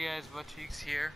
Hey guys, Buttcheeks here,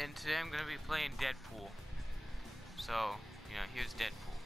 and today I'm gonna be playing Deadpool. So, you know, here's Deadpool.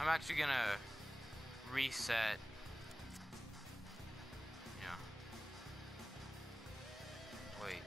I'm actually gonna reset. Yeah. Wait,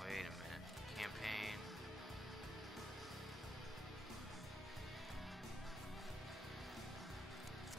wait a minute. Campaign.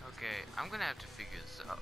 Okay, I'm gonna have to figure this out.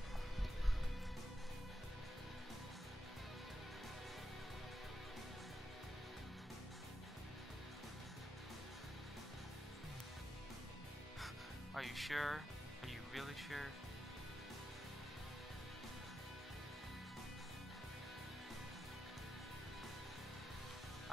Sure? Are you really sure?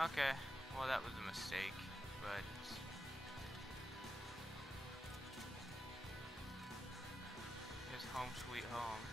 Okay, well that was a mistake, but here's home sweet home.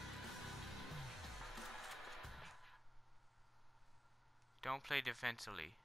Don't play defensively.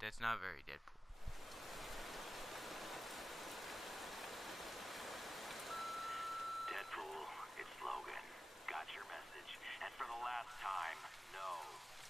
That's not very. Deadpool, it's Logan. Got your message. And for the last time, no.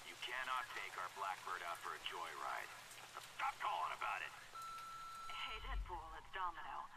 You cannot take our Blackbird out for a joyride. Stop calling about it. Hey, Deadpool, it's Domino.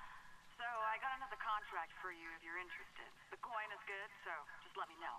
So I got another contract for you if you're interested. The coin is good, so just let me know.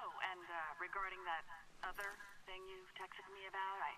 Oh, and uh, regarding that other thing you texted me about, I,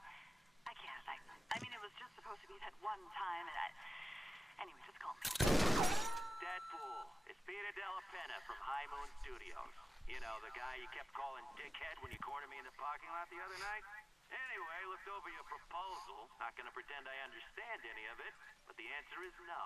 I can't. I, I mean, it was just supposed to be that one time, and I. Anyway, just call me. Deadpool, it's Peter Della Penna from High Moon Studios. You know, the guy you kept calling dickhead when you cornered me in the parking lot the other night? Anyway, looked over your proposal. Not gonna pretend I understand any of it, but the answer is no.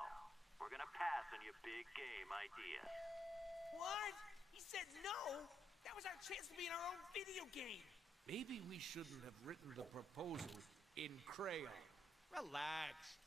We're gonna pass on your big game idea. What? He said no? That was our chance to be in our own video game. Maybe we shouldn't have written the proposal in crayon. Relax.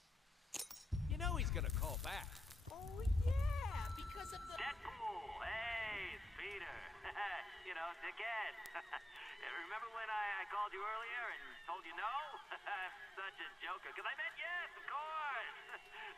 You know he's gonna call back. Oh, yeah, because of the... Deadpool! Hey, it's Peter. you know, dickhead. Eh, remember when I, I called you earlier and told you no? I'm such a joker, because I meant yes, of course.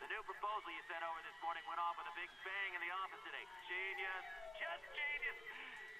the new proposal you sent over this morning went off with a big bang in the office today. Genius. Just genius.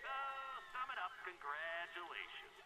So, sum it up, congratulations.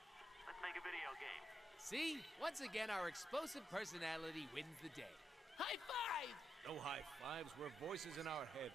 Let's make a video game. See? Once again, our explosive personality wins the day. High five! No high fives, we're voices in our head.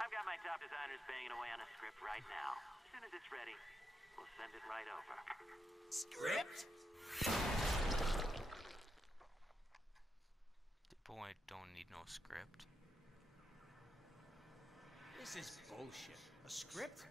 I've got my top designers banging away on a script right now. As soon as it's ready, we'll send it right over. Script? The Boy, don't need no script. This is bullshit. A script?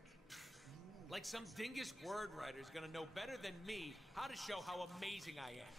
Like some dingus word writer's gonna know better than me how to show how amazing I am.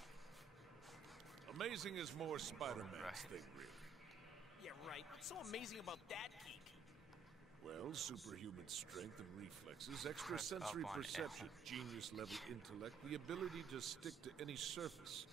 Amazing is more Spider-Man's Right. thing, really. Yeah, right. What's so amazing about that geek? Well, superhuman strength and reflexes, extrasensory up on perception, genius-level intellect, the ability to stick to any surface.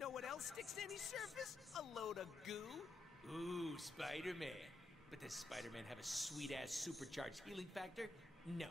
Know what else sticks to any surface? A load of goo. Ooh, Spider-Man. But does Spider-Man have a sweet-ass supercharged healing factor? No.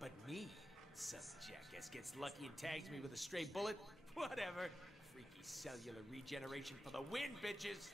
But me? Some jackass gets lucky and tags me with a stray bullet? Whatever. Cellular regeneration for the win, bitches!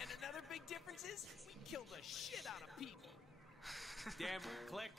And another big difference is we kill the shit out of people. Damn, click.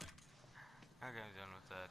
Okay, I'm done with that.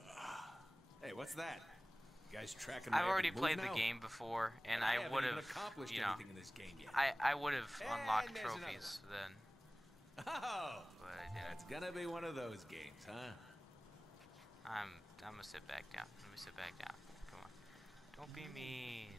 Hey, what's that? You guys tracking I've already played move the now? game before, and I I would have, accomplished you know, anything in this game yet. I I would have unlocked trophies then, Oh, but I didn't. it's gonna be one of those games, huh? I'm I'm gonna sit back down. Let me sit back down. Don't be mean.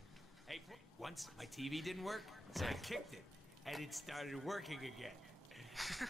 Hey, once my TV didn't work, so I kicked it, and it started working again.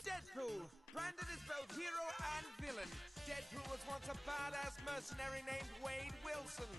Deadpool, branded as both hero and villain. Deadpool was once a badass mercenary named Wade Wilson.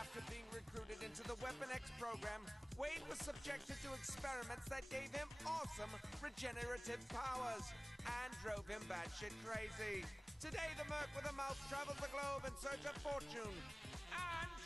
After being recruited into the Weapon X program, Wade was subjected to experiments that gave him awesome regenerative powers and drove him batshit crazy. Today, the Merc with a mouth travels the globe in search of fortune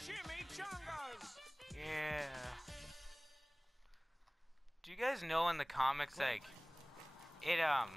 chimichangas. Yeah. Do you guys know in the comics like it um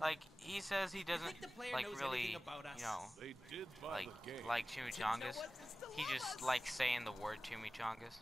like he says he doesn't think the player like really about us? you know They did buy like the game. like chimichangas. what? It's still He just us. likes saying the word chimichangas.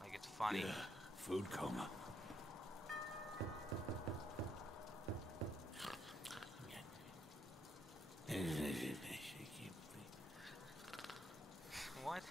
Like it's funny. Food coma. What?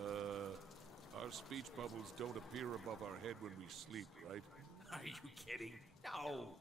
Uh, our speech bubbles don't appear above our head when we sleep, right? Are you kidding? No.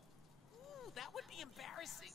Ooh, that would be embarrassing.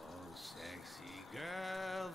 Oh, sexy girlfriend.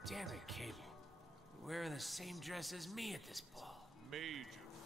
Damn it, Cable. You're wearing the same dress as me at this ball. Major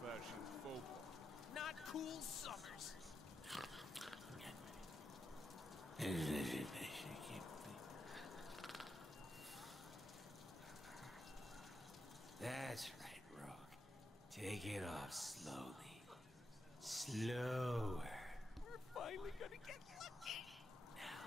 fashion faux pas. Not cool summers. That's right, Rogue. Take it off slowly. Slower. We're finally gonna get lucky. Now,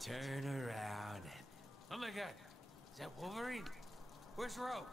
turn around and. Oh my god! Is that Wolverine? Where's Rogue?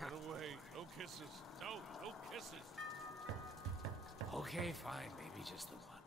Get away. No kisses. No, no kisses. Okay, fine. Maybe just the one.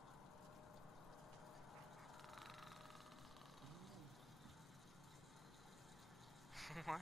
what?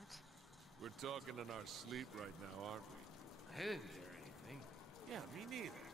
We're talking in our sleep right now, aren't we? I didn't hear anything. Yeah, me neither.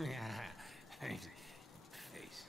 Face.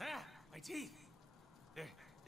Ah, my teeth.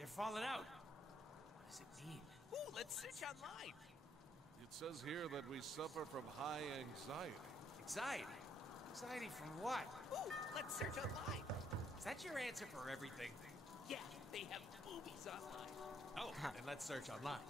They're they're falling out. What does it mean? Ooh, let's search online. It says here that we suffer from high anxiety. Anxiety. Anxiety from what? Ooh, let's search online. Is that your answer for everything? Yeah, they have movies online. Oh, then let's search online.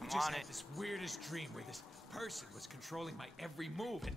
We I'm just on had it. this weirdest dream where this person was controlling my every move and.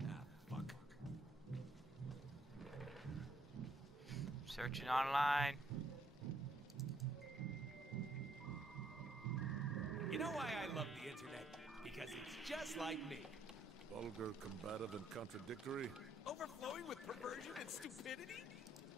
Ah, fuck. Searching online. You know why I love the internet? Because it's just like me. Vulgar, combative, and contradictory. Overflowing with perversion and stupidity?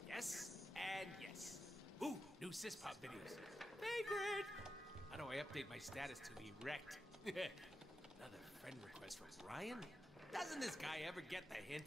Yes and yes. Ooh, new Syspop videos. Favorite! How do I update my status to the erect? Another friend request from Ryan? Doesn't this guy ever get the hint?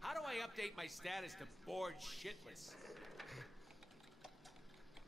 How do I update my status to bored shitless?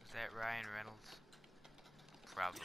Is that Ryan Reynolds? Probably.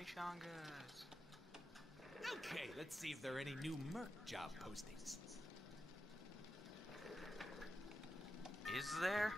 Chimichangas. Okay, let's see if there are any new Merc job postings. Is there?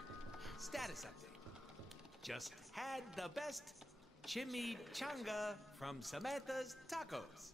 Status update. Just had the best chimichanga from Samantha's Tacos.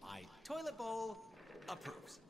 My toilet bowl approves.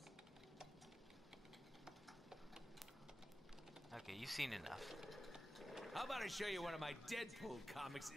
Okay, you've seen enough. How about I show you one of my Deadpool comics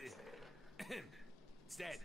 instead?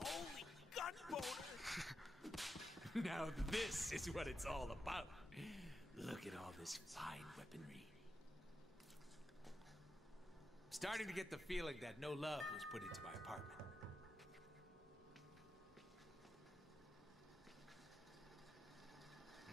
Holy gun boner! Now this is what it's all about. Look at all this fine weaponry. Starting to get the feeling that no love was put into my apartment.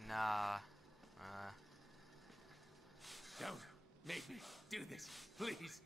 Nah. Uh, Don't make me do this, please.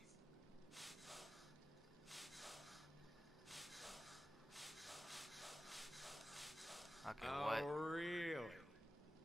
okay, Oh, what? really?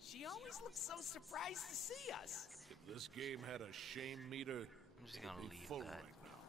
She always looks so surprised to see us. If this game had a shame meter, I'm just gonna leave full that. right now.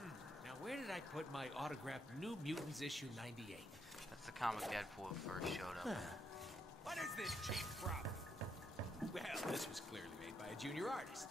Hmm, now, where did I put my autographed New Mutants issue 98? That's the comic Deadpool first showed up. in. What is this cheap prop? Well, this was clearly made by a junior artist.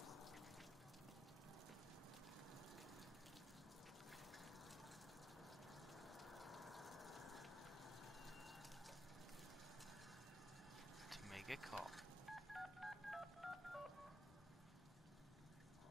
To make a call.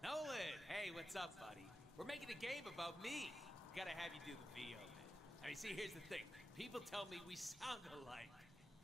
Nolan, hey, what's up, buddy? We're making a game about me. Gotta have you do the VO, man. I mean, see, here's the thing. People tell me we sound alike.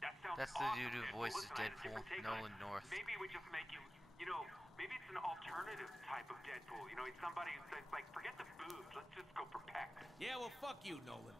That sounds That's the awesome, dude who voices Listen, I had a Deadpool, different take on it. Nolan North. Maybe we just make you, you know, maybe it's an alternative type of Deadpool. You know, he's somebody that's like, forget the boobs, let's just go for pecs. Yeah, well, fuck you, Nolan.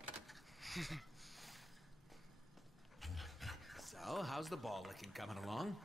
so, how's the ball looking coming along?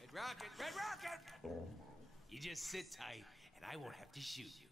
Red Rocket, Red Rocket! You just sit tight, and I won't have to shoot you.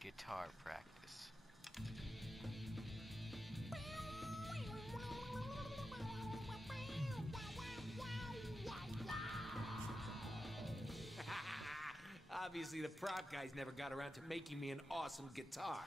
Guitar practice. Obviously, the prop guys never got around to making me an awesome guitar.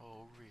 Oh, really?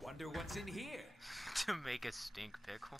Wonder what's in here. to make a stink pickle?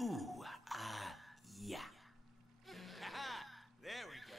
Ooh, ah, yeah. there we go.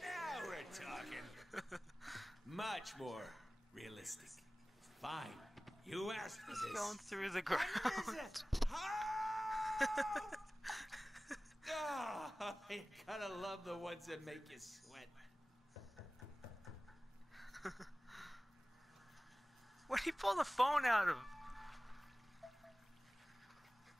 Now we're talking. Much more realistic. Fine. You asked for this. Going through the ground. is? Oh! I gotta love the ones that make you sweat. Where'd he pull the phone out of?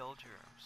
Kill germs.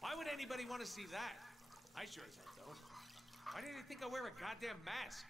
Why would anybody want to see that? I sure as hell don't. Why do they think I wear a goddamn mask?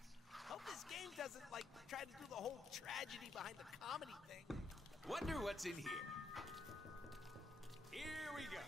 Hope this game doesn't, like, try to do the whole tragedy behind the comedy thing. Wonder what's in here. Here we go.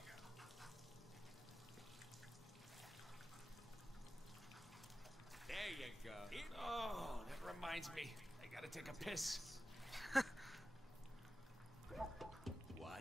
There you go. Oh, that reminds me. I gotta take a piss.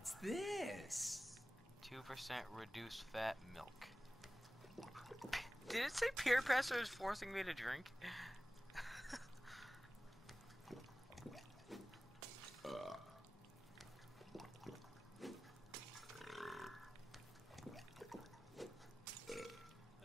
What's this? 2% reduced fat milk. Did it say peer pressure is forcing me to drink?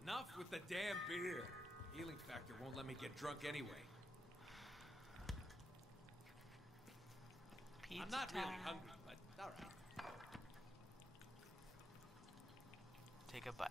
Enough with the damn beer. Healing factor won't let me get drunk anyway. Pizza I'm not really hungry, but all Take a bite.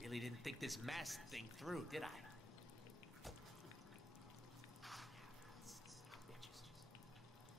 Really didn't think this mask thing through, did I?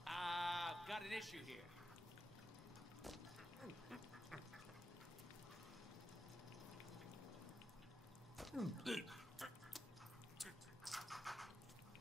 Uh, got an issue here.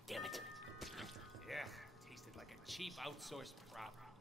Damn it. Yeah, tasted like a cheap outsourced prop.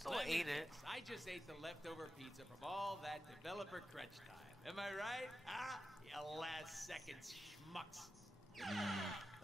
He still Let ate it. guess, I just ate the leftover pizza from all that developer crunch time. Am I right? Ah, you last second schmucks.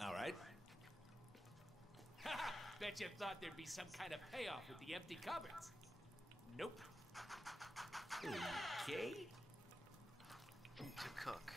all right. Bet you thought there'd be some kind of payoff with the empty cupboards. Nope. Okay. To cook.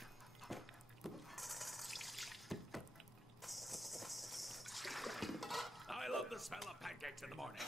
I love the smell of pancakes in the morning.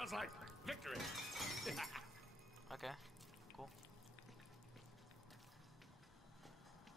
Smells like victory. Okay. Cool.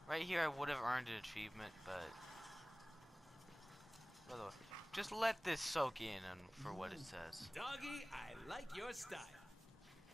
Right here, I would have earned an achievement, but. By the way, just let this soak in and for what it says. Doggy, I like your style.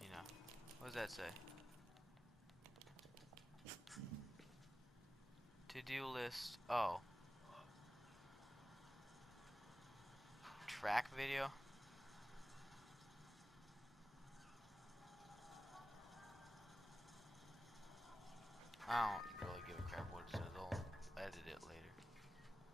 You know. What does that say? To do list. Oh. Track video? I don't really give a crap what it says. I'll edit it later.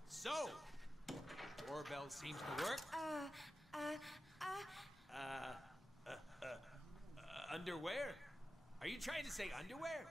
So, doorbell seems to work. Uh, uh, uh, Uh, uh, uh, uh, underwear? Are you trying to say underwear?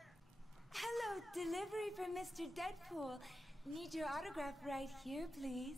hello, delivery for Mr. Deadpool. Need your autograph right here, please.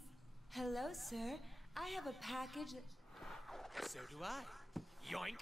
Hello, sir. I have a package. So do I. Yoink.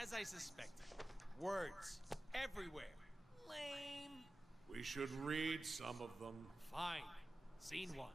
As I suspected. Words. Everywhere. Lame. We should read some of them. Fine. Scene one.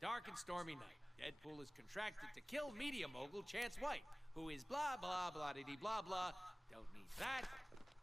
Dark and stormy night. Deadpool is contracted to kill media mogul Chance White, who is blah blah blah dee blah blah. Don't need that.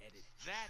Edit that.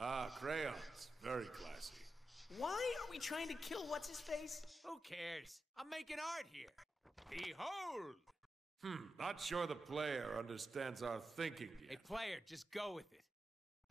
Ah, crayons. Very classy. Why are we trying to kill what's his face? Who cares? I'm making art here. Behold! Hmm, not sure the player understands our thinking yet. Hey, player, just go with it.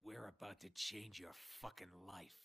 We're about to change your fucking life.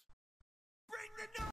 Bring the